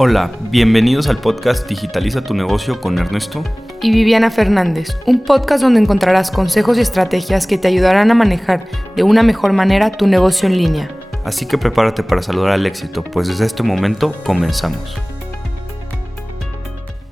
Hola, bienvenidos al podcast Digitaliza tu negocio con Ernesto y Viviana Fernández, un podcast donde encontrarás consejos y estrategias que te ayudarán a manejar de una mejor manera tu negocio en línea. Así que prepárate para saludar al éxito, pues desde este momento comenzamos.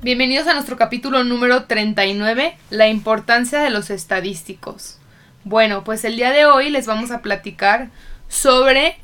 Bienvenidos a nuestro capítulo número 39, la importancia de los estadísticos. Bueno, pues el día de hoy les vamos a platicar sobre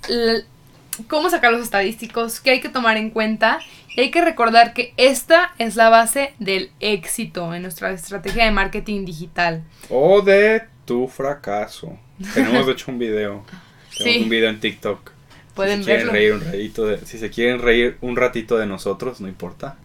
cómo sacar los estadísticos, qué hay que tomar en cuenta. Y hay que recordar que esta es la base del éxito en nuestra estrategia de marketing digital. O de tu fracaso. Tenemos hecho un video. Tenemos un video en TikTok. Pueden si se reír un ratito de, si se quieren reír un ratito de nosotros, no importa.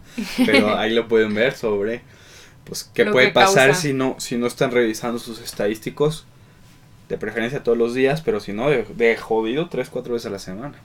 Pero ahí lo pueden ver sobre pues qué puede pasar si no si no están revisando sus estadísticos de preferencia todos los días, pero si no de, de jodido tres cuatro veces a la semana.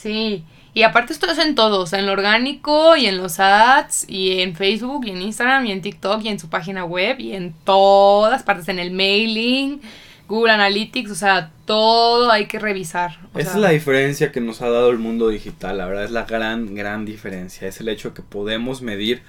Sí, y aparte esto es en todos, en lo orgánico y en los ads y en Facebook y en Instagram y en TikTok y en su página web y en todas partes, en el mailing, Google Analytics, o sea, todo hay que revisar. Esa es la diferencia que nos ha dado el mundo digital, la verdad es la gran, gran diferencia, es el hecho que podemos medir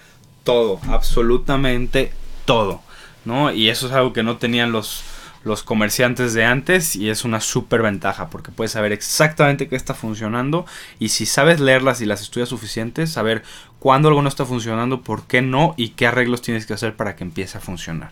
todo, absolutamente todo, ¿no? Y eso es algo que no tenían los los comerciantes de antes y es una súper ventaja porque puedes saber exactamente qué está funcionando y si sabes leerlas y las estudias suficientes, saber cuándo algo no está funcionando, por qué no y qué arreglos tienes que hacer para que empiece a funcionar.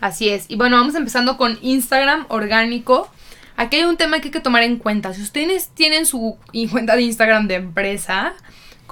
Así es. Y bueno, vamos empezando con Instagram orgánico. Aquí hay un tema que hay que tomar en cuenta. Si ustedes tienen su cuenta de Instagram de empresa,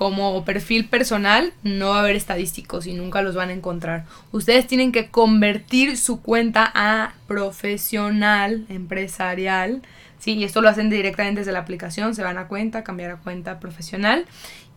como perfil personal no va a haber estadísticos y nunca los van a encontrar. Ustedes tienen que convertir su cuenta a profesional, empresarial. Sí, y esto lo hacen directamente desde la aplicación, se van a cuenta, cambiar a cuenta profesional.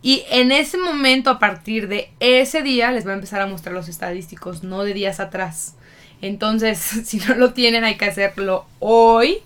Y en ese momento, a partir de ese día, les va a empezar a mostrar los estadísticos, no de días atrás. Entonces, si no lo tienen, hay que hacerlo hoy.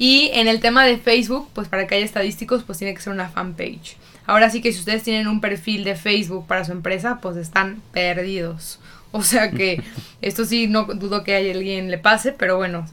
Y en el tema de Facebook, pues para que haya estadísticos, pues tiene que ser una fanpage. Ahora sí que si ustedes tienen un perfil de Facebook para su empresa, pues están perdidos. O sea que esto sí no dudo que a alguien le pase, pero bueno,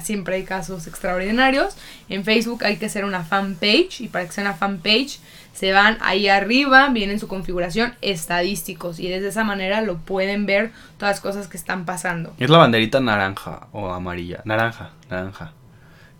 siempre hay casos extraordinarios. En Facebook hay que hacer una fanpage y para que sea una fanpage se van ahí arriba, viene su configuración estadísticos y desde esa manera lo pueden ver todas las cosas que están pasando. Es la banderita naranja o amarilla, naranja, naranja.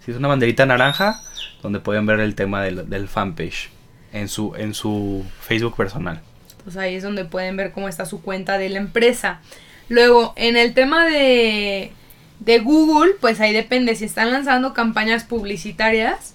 Si es una banderita naranja donde pueden ver el tema del, del fanpage en su, en su Facebook personal. Pues ahí es donde pueden ver cómo está su cuenta de la empresa. Luego, en el tema de, de Google, pues ahí depende. Si están lanzando campañas publicitarias,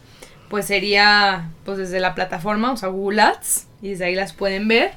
pues sería pues desde la plataforma, o sea, Google Ads, y desde ahí las pueden ver.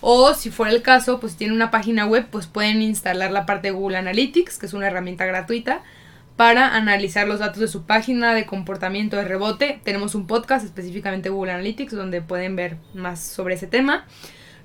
O si fuera el caso, pues tienen una página web, pues pueden instalar la parte de Google Analytics, que es una herramienta gratuita para analizar los datos de su página de comportamiento de rebote. Tenemos un podcast específicamente Google Analytics donde pueden ver más sobre ese tema.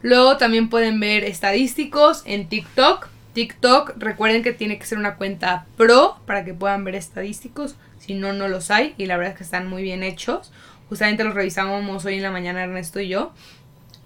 Luego también pueden ver estadísticos en TikTok. TikTok, recuerden que tiene que ser una cuenta pro para que puedan ver estadísticos. Si no, no los hay. Y la verdad es que están muy bien hechos. Justamente los revisamos hoy en la mañana Ernesto y yo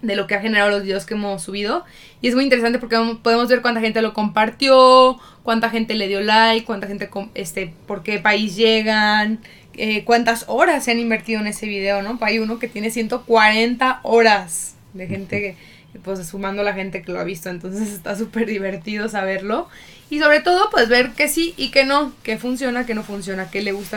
de lo que ha generado los videos que hemos subido. Y es muy interesante porque podemos ver cuánta gente lo compartió, cuánta gente le dio like, cuánta gente, este, por qué país llegan, eh, cuántas horas se han invertido en ese video, ¿no? Hay uno que tiene 140 horas de gente, pues sumando la gente que lo ha visto. Entonces está súper divertido saberlo. Y sobre todo, pues ver que sí y que no, que funciona, que no funciona, que le gusta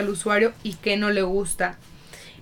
al usuario y que no le gusta.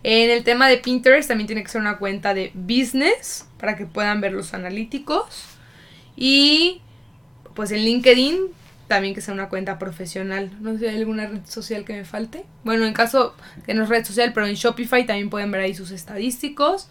En el tema de Pinterest también tiene que ser una cuenta de business para que puedan ver los analíticos. Y pues en LinkedIn también que sea una cuenta profesional. No sé si hay alguna red social que me falte. Bueno, en caso que no es red social, pero en Shopify también pueden ver ahí sus estadísticos.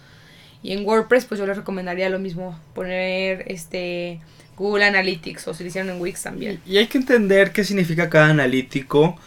Y en WordPress, pues yo les recomendaría lo mismo, poner este Google Analytics o si lo hicieron en Wix también. Y hay que entender qué significa cada analítico.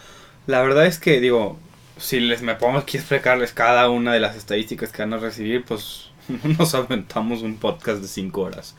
La verdad es que, digo, si les me pongo aquí a explicarles cada una de las estadísticas que van a recibir, pues nos aventamos un podcast de 5 horas.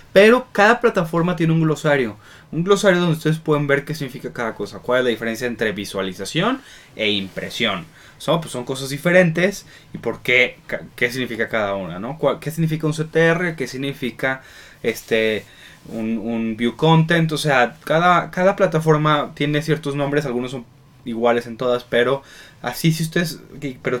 Pero cada plataforma tiene un glosario. Un glosario donde ustedes pueden ver qué significa cada cosa. Cuál es la diferencia entre visualización e impresión. Son, pues son cosas diferentes y por qué, qué significa cada una, ¿no? ¿Qué significa un CTR? ¿Qué significa este un, un view content? O sea, cada, cada plataforma tiene ciertos nombres. Algunos son iguales en todas, pero así si ustedes, pero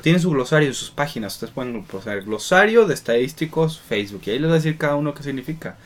tienen su glosario en sus páginas, ustedes pueden poner glosario de estadísticos Facebook y ahí les va a decir cada uno qué significa.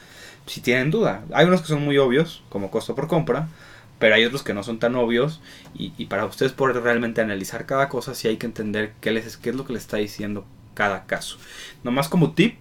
Si tienen duda, hay unos que son muy obvios, como costo por compra, pero hay otros que no son tan obvios y, para ustedes poder realmente analizar cada cosa sí hay que entender qué, les, qué es lo que les está diciendo cada caso. Nomás como tip,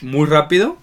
muy rápido,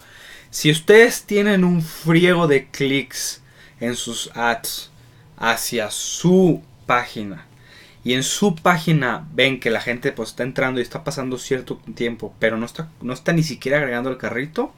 si ustedes tienen un friego de clics en sus ads hacia su página y en su página ven que la gente pues está entrando y está pasando cierto tiempo, pero no está, no está ni siquiera agregando el carrito,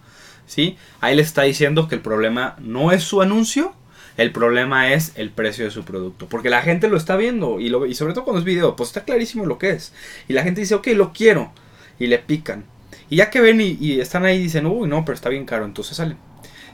¿sí? Ahí le está diciendo que el problema no es su anuncio, el problema es el precio de su producto. Porque la gente lo está viendo y, lo, y sobre todo cuando es video, pues está clarísimo lo que es. Y la gente dice, ok, lo quiero. Y le pican. Y ya que ven y, están ahí dicen, uy, no, pero está bien caro, entonces salen.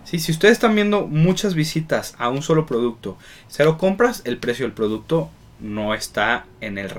Sí, si ustedes están viendo muchas visitas a un solo producto, cero compras, el precio del producto no está en el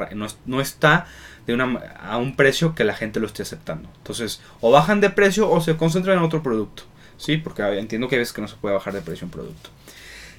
no, está de una, a un precio que la gente lo esté aceptando. Entonces, o bajan de precio o se concentran en otro producto. Sí, porque entiendo que a veces que no se puede bajar de precio un producto.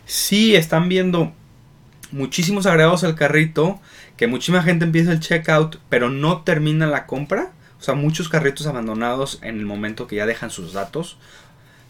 Si están viendo muchísimos agregados al carrito, que muchísima gente empieza el checkout, pero no termina la compra. O sea, muchos carritos abandonados en el momento que ya dejan sus datos.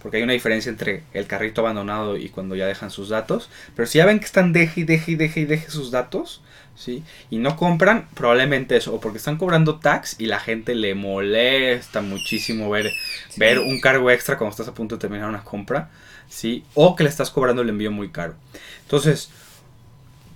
Porque hay una diferencia entre el carrito abandonado y cuando ya dejan sus datos. Pero si ya ven que están deje y deje y deje y deje sus datos, ¿sí? Y no compran, probablemente eso. O porque están cobrando tax y la gente le molesta muchísimo ver, ver un cargo extra cuando estás a punto de terminar una compra, ¿sí? O que le estás cobrando el envío muy caro. Entonces,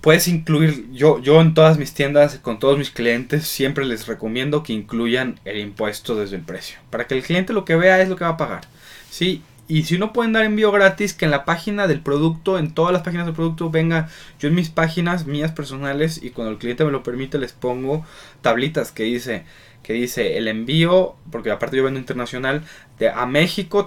puedes incluir, yo, yo en todas mis tiendas, con todos mis clientes, siempre les recomiendo que incluyan el impuesto desde el precio. Para que el cliente lo que vea es lo que va a pagar. ¿sí? Y si no pueden dar envío gratis, que en la página del producto, en todas las páginas del producto, venga, yo en mis páginas mías personales y cuando el cliente me lo permite les pongo tablitas que dice que dice el envío, porque aparte yo vendo internacional, de a México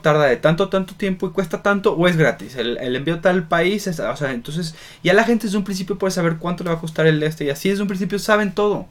tarda de tanto, tanto tiempo y cuesta tanto o es gratis. El, envío tal país, o sea, entonces ya la gente desde un principio puede saber cuánto le va a costar el este y así desde un principio saben todo.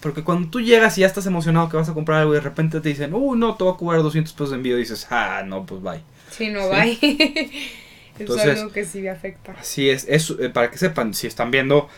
Porque cuando tú llegas y ya estás emocionado que vas a comprar algo y de repente te dicen, uh, no, te voy a cobrar 200 pesos de envío, dices, ah, no, pues bye. Sí, no, bye. es algo que sí me afecta. Así es, es eh, para que sepan, si están viendo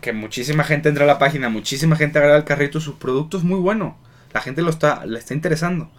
que muchísima gente entra a la página, muchísima gente agrega el carrito, su producto es muy bueno. La gente lo está, le está interesando.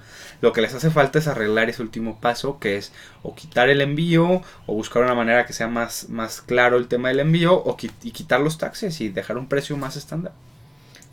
Lo que les hace falta es arreglar ese último paso, que es o quitar el envío, o buscar una manera que sea más, más claro el tema del envío, o y quitar los taxes y dejar un precio más estándar.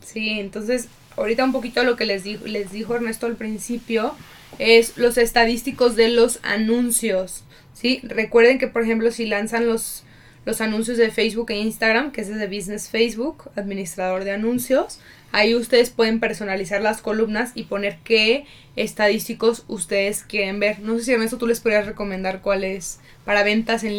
Sí, entonces ahorita un poquito lo que les dijo, les dijo Ernesto al principio es los estadísticos de los anuncios. ¿sí? Recuerden que, por ejemplo, si lanzan los, los anuncios de Facebook e Instagram, que es de Business Facebook, administrador de anuncios, ahí ustedes pueden personalizar las columnas y poner qué estadísticos ustedes quieren ver. No sé si Ernesto tú les podrías recomendar cuáles para ventas en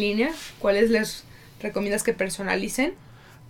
línea, cuáles les recomiendas que personalicen.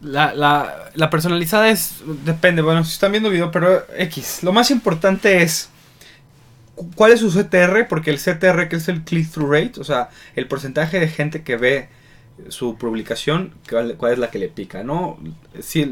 La, la, la personalizada es. Depende, bueno, si están viendo video, pero X. Lo más importante es. ¿Cuál es su CTR? Porque el CTR, que es el click-through rate, o sea, el porcentaje de gente que ve su publicación, cuál, es la que le pica, ¿no? Si,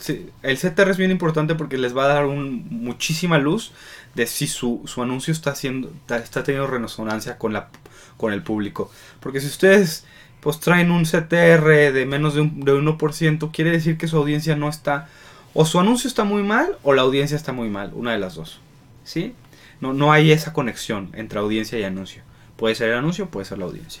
el CTR es bien importante porque les va a dar un, muchísima luz de si su, su anuncio está, haciendo, está teniendo resonancia con, la, con el público. Porque si ustedes pues traen un CTR de menos de, un, de 1%, quiere decir que su audiencia no está, o su anuncio está muy mal o la audiencia está muy mal, una de las dos. ¿Sí? No, no hay esa conexión entre audiencia y anuncio. Puede ser el anuncio, puede ser la audiencia.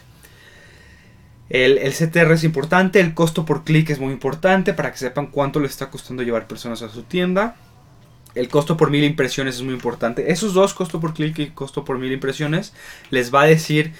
El, el, CTR es importante, el costo por clic es muy importante para que sepan cuánto le está costando llevar personas a su tienda. El costo por mil impresiones es muy importante. Esos dos, costo por clic y costo por mil impresiones, les va a decir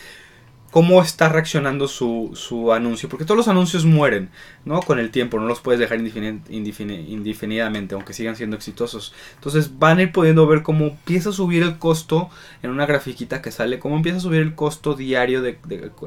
cómo está reaccionando su, su, anuncio, porque todos los anuncios mueren, ¿no? Con el tiempo, no los puedes dejar indefinidamente, aunque sigan siendo exitosos. Entonces van a ir pudiendo ver cómo empieza a subir el costo en una grafiquita que sale, cómo empieza a subir el costo diario de,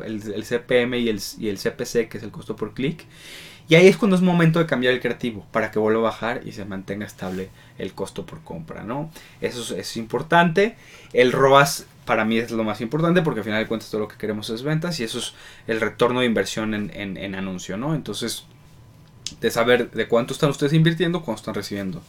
el, CPM y el, y el CPC, que es el costo por clic. Y ahí es cuando es momento de cambiar el creativo para que vuelva a bajar y se mantenga estable el costo por compra, ¿no? Eso es, es importante. El ROAS para mí es lo más importante porque al final de cuentas todo lo que queremos es ventas y eso es el retorno de inversión en, anuncio, ¿no? Entonces, de saber de cuánto están ustedes invirtiendo, cuánto están recibiendo.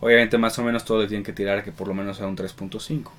Obviamente más o menos todo le tienen que tirar que por lo menos sea un 3.5,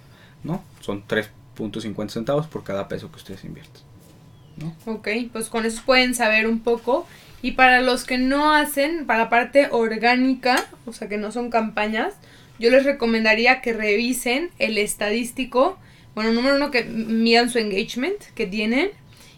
¿no? Son 3.50 centavos por cada peso que ustedes invierten. ¿no? Ok, pues con eso pueden saber un poco. Y para los que no hacen, para la parte orgánica, o sea que no son campañas, yo les recomendaría que revisen el estadístico. Bueno, número uno, que midan su engagement que tienen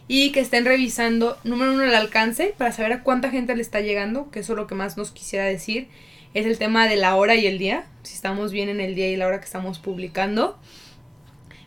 y que estén revisando, número uno, el alcance para saber a cuánta gente le está llegando, que eso es lo que más nos quisiera decir. Es el tema de la hora y el día, si estamos bien en el día y la hora que estamos publicando.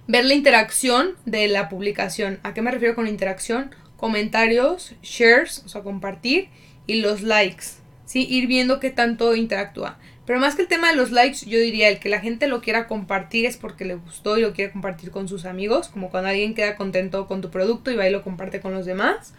Ver la interacción de la publicación. ¿A qué me refiero con interacción? Comentarios, shares, o sea, compartir, y los likes. ¿sí? Ir viendo qué tanto interactúa. Pero más que el tema de los likes, yo diría el que la gente lo quiera compartir es porque le gustó y lo quiere compartir con sus amigos, como cuando alguien queda contento con tu producto y va y lo comparte con los demás.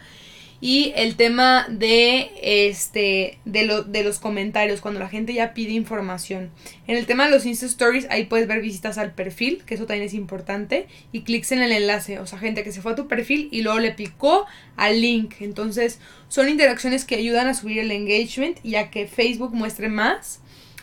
Y el tema de este de, lo, de los comentarios, cuando la gente ya pide información. En el tema de los Insta Stories, ahí puedes ver visitas al perfil, que eso también es importante, y clics en el enlace. O sea, gente que se fue a tu perfil y luego le picó al link. Entonces, son interacciones que ayudan a subir el engagement y a que Facebook muestre más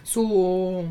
su,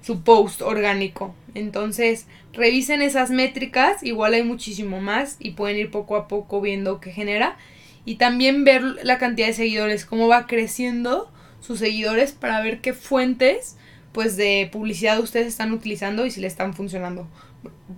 su post orgánico. Entonces, revisen esas métricas, igual hay muchísimo más y pueden ir poco a poco viendo qué genera. Y también ver la cantidad de seguidores, cómo va creciendo sus seguidores para ver qué fuentes pues de publicidad ustedes están utilizando y si le están funcionando.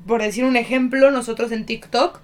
Por decir un ejemplo, nosotros en TikTok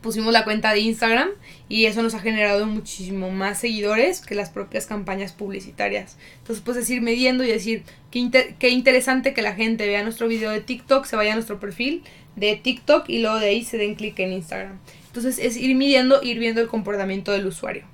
pusimos la cuenta de Instagram y eso nos ha generado muchísimo más seguidores que las propias campañas publicitarias. Entonces, pues decir, midiendo y decir, qué, qué interesante que la gente vea nuestro video de TikTok, se vaya a nuestro perfil de TikTok y luego de ahí se den clic en Instagram. Entonces, es ir midiendo, ir viendo el comportamiento del usuario.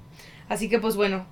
Así que, pues bueno,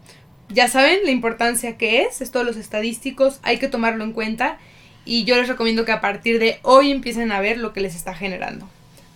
ya saben la importancia que es, esto de los estadísticos, hay que tomarlo en cuenta y yo les recomiendo que a partir de hoy empiecen a ver lo que les está generando.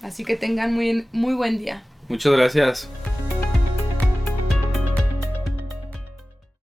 Así que tengan muy, muy buen día. Muchas gracias.